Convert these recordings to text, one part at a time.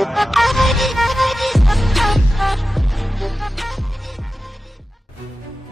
Ha ha ha ha!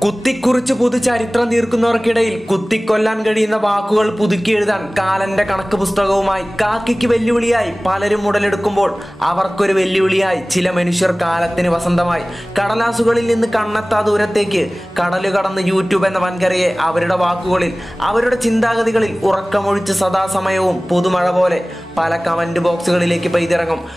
കുത്തിക്കുറിച്ച് പുതുചരിത്രം തീർക്കുന്നവർക്കിടയിൽ കുത്തിക്കൊല്ലാൻ കഴിയുന്ന വാക്കുകൾ പുതുക്കി എഴുതാൻ കാലന്റെ കണക്ക് പുസ്തകവുമായി കാക്കിക്ക് വെല്ലുവിളിയായി പലരും ഉടലെടുക്കുമ്പോൾ അവർക്കൊരു വെല്ലുവിളിയായി ചില മനുഷ്യർ കാലത്തിന് വസന്തമായി കടലാസുകളിൽ നിന്ന് കണ്ണെത്താ ദൂരത്തേക്ക് കടലു കടന്ന് യൂട്യൂബ് എന്ന വൻകരയെ അവരുടെ വാക്കുകളിൽ അവരുടെ ചിന്താഗതികളിൽ ഉറക്കമൊഴിച്ച് സദാസമയവും പുതുമഴ പോലെ പല കമന്റ് ബോക്സുകളിലേക്ക് പെയ്തിറങ്ങും.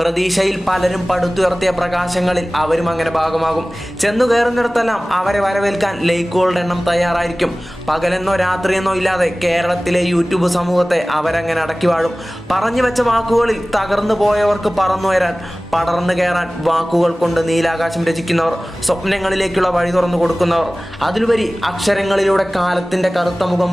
പ്രതീക്ഷയിൽ പലരും പടുത്തുയർത്തിയ പ്രകാശങ്ങളിൽ അവരും അങ്ങനെ ഭാഗമാകും. ചെന്നു കയറുന്നിടത്തെല്ലാം അവരെ വരവേൽക്കാൻ ലൈക്കുകളുടെ എണ്ണം തയ്യാറായിരിക്കും. പകലെന്നോ രാത്രിയെന്നോ ഇല്ലാതെ കേരളത്തിലെ യൂട്യൂബ് സമൂഹത്തെ അവരങ്ങനെ അടക്കി വാഴും. പറഞ്ഞു വെച്ച വാക്കുകളിൽ തകർന്നു പോയവർക്ക് പറന്നുയരാൻ പടർന്നു കയറാൻ വാക്കുകൾ കൊണ്ട് നീലാകാശം രചിക്കുന്നവർ സ്വപ്നങ്ങളിലേക്കുള്ള വഴി തുറന്നു കൊടുക്കുന്നവർ അതിലുപരി അക്ഷരങ്ങളിലൂടെ കാലത്തിന്റെ കറുത്ത മുഖം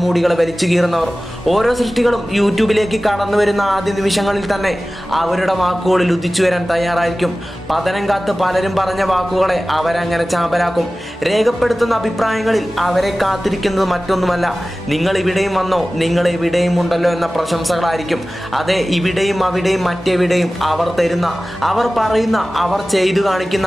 മൂടികളെ വലിച്ചു കീറുന്നവർ ഓരോ സൃഷ്ടികളും യൂട്യൂബിലേക്ക് കടന്നു വരുന്ന ആദ്യ നിമിഷങ്ങളിൽ തന്നെ അവരുടെ വാക്കുകളിൽ ഉദിച്ചു വരാൻ തയ്യാറായിരിക്കും. പതനം കാത്ത് പലരും പറഞ്ഞ വാക്കുകളെ അവരങ്ങനെ ചാമ്പലാക്കും. രേഖപ്പെടുത്തുന്ന അഭിപ്രായങ്ങളിൽ അവരെ കാത്തിരിക്കുന്നത് മറ്റൊന്നുമല്ല. നിങ്ങൾ ഇവിടെയും വന്നോ? നിങ്ങൾ എവിടെയും ഉണ്ടല്ലോ എന്ന പ്രശംസകളായിരിക്കും. അതെ ഇവിടെയും അവിടെയും മറ്റെവിടെയും അവർ തരുന്ന അവർ പറയുന്ന അവർ ചെയ്തു കാണിക്കുന്ന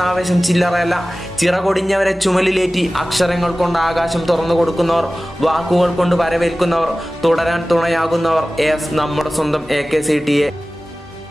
ആവേശം ചില്ലറയല്ല. ചിറകൊടിഞ്ഞവരെ ചുമലിലേറ്റി അക്ഷരങ്ങൾ കൊണ്ട് ആകാശം തുറന്നു കൊടുക്കുന്നവർ വാക്കുകൾ കൊണ്ട് വരവേൽക്കുന്നവർ തുടരാൻ തുണയാകുന്നവർ. എസ് നമ്മുടെ സ്വന്തം A K C T A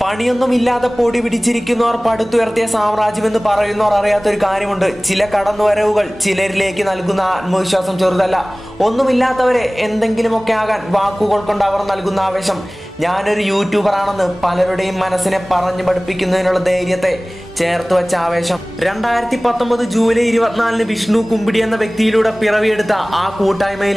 പണിയൊന്നുമില്ലാതെ പൊടി പിടിച്ചിരിക്കുന്നവർ പടുത്തുയർത്തിയ സാമ്രാജ്യമെന്ന് പറയുന്നവർ അറിയാത്തൊരു കാര്യമുണ്ട്. ചില കടന്നുവരവുകൾ ചിലരിലേക്ക് നൽകുന്ന ആത്മവിശ്വാസം ചെറുതല്ല. ഒന്നുമില്ലാത്തവരെ എന്തെങ്കിലുമൊക്കെ ആകാൻ വാക്കുകൾ കൊണ്ട് അവർ നൽകുന്ന ആവേശം. ഞാനൊരു യൂട്യൂബർ ആണെന്ന് പലരുടെയും മനസ്സിനെ പറഞ്ഞു പഠിപ്പിക്കുന്നതിനുള്ള ധൈര്യത്തെ ചേർത്ത് വെച്ച ആവേശം. രണ്ടായിരത്തി പത്തൊമ്പത് ജൂലൈ ഇരുപത്തിനാലിന് വിഷ്ണു കുമ്പിടി എന്ന വ്യക്തിയിലൂടെ പിറവിയെടുത്ത ആ കൂട്ടായ്മയിൽ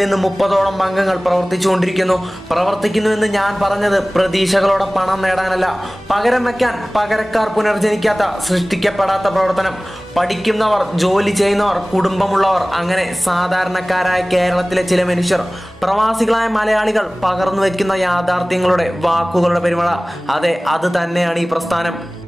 നിന്ന് മുപ്പതോളം അംഗങ്ങൾ പ്രവർത്തിച്ചുകൊണ്ടിരിക്കുന്നു. പ്രവർത്തിക്കുന്നു എന്ന് ഞാൻ പറഞ്ഞത് പ്രതീക്ഷകളോടെ പണം നേടാനല്ല. പകരം വെക്കാൻ പകരക്കാർ പുനർജനിക്കാത്ത സൃഷ്ടിക്കപ്പെടാത്ത പ്രവർത്തനം. പഠിക്കുന്നവർ ജോലി ചെയ്യുന്നവർ കുടുംബമുള്ളവർ അങ്ങനെ സാധാരണക്കാരായ കേരളത്തിലെ ചില മനുഷ്യർ പ്രവാസികളായ മലയാളികൾ പകർന്നു വയ്ക്കുന്ന യാഥാർത്ഥ്യങ്ങളുടെ വാക്കുകളുടെ പെരുമഴ അതെ അത് തന്നെയാണ് ഈ പ്രസ്ഥാനം.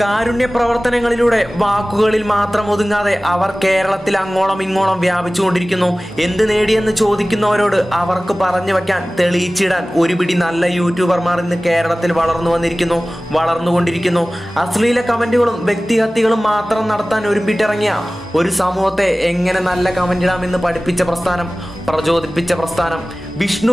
കാരുണ്യ പ്രവർത്തനങ്ങളിലൂടെ വാക്കുകളിൽ മാത്രം ഒതുങ്ങാതെ അവർ കേരളത്തിൽ അങ്ങോളം ഇങ്ങോളം വ്യാപിച്ചുകൊണ്ടിരിക്കുന്നു. എന്ത് നേടിയെന്ന് ചോദിക്കുന്നവരോട് അവർക്ക് പറഞ്ഞു വെക്കാൻ തെളിയിച്ചിടാൻ ഒരു പിടി നല്ല യൂട്യൂബർമാർ ഇന്ന് കേരളത്തിൽ വളർന്നു വന്നിരിക്കുന്നു വളർന്നുകൊണ്ടിരിക്കുന്നു അശ്ലീല കമന്റുകളും വ്യക്തിഹത്യകളും മാത്രം നടത്താൻ ഒരുമ്പിട്ടിറങ്ങിയ ഒരു സമൂഹത്തെ എങ്ങനെ നല്ല കമന്റ് ഇടാമെന്ന് പഠിപ്പിച്ച പ്രസ്ഥാനം പ്രചോദിപ്പിച്ച പ്രസ്ഥാനം. വിഷ്ണു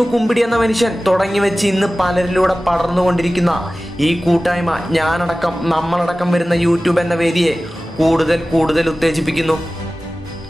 കുമ്പിടി എന്ന മനുഷ്യൻ തുടങ്ങി വെച്ച് ഇന്ന് പലരിലൂടെ പടർന്നുകൊണ്ടിരിക്കുന്ന ഈ കൂട്ടായ്മ ഞാനടക്കം നമ്മളടക്കം വരുന്ന യൂട്യൂബ് എന്ന വേദിയെ കൂടുതൽ കൂടുതൽ ഉത്തേജിപ്പിക്കുന്നു.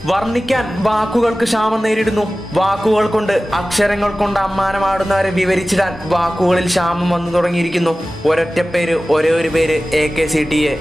വർണിക്കാൻ വാക്കുകൾക്ക് ക്ഷാമം നേരിടുന്നു. വാക്കുകൾ കൊണ്ട് അക്ഷരങ്ങൾ കൊണ്ട് അമ്മാനമാടുന്നവരെ വിവരിച്ചിടാൻ വാക്കുകളിൽ ക്ഷാമം വന്നു തുടങ്ങിയിരിക്കുന്നു. ഒരൊറ്റ പേര് ഒരേ ഒരു പേര് A K C T A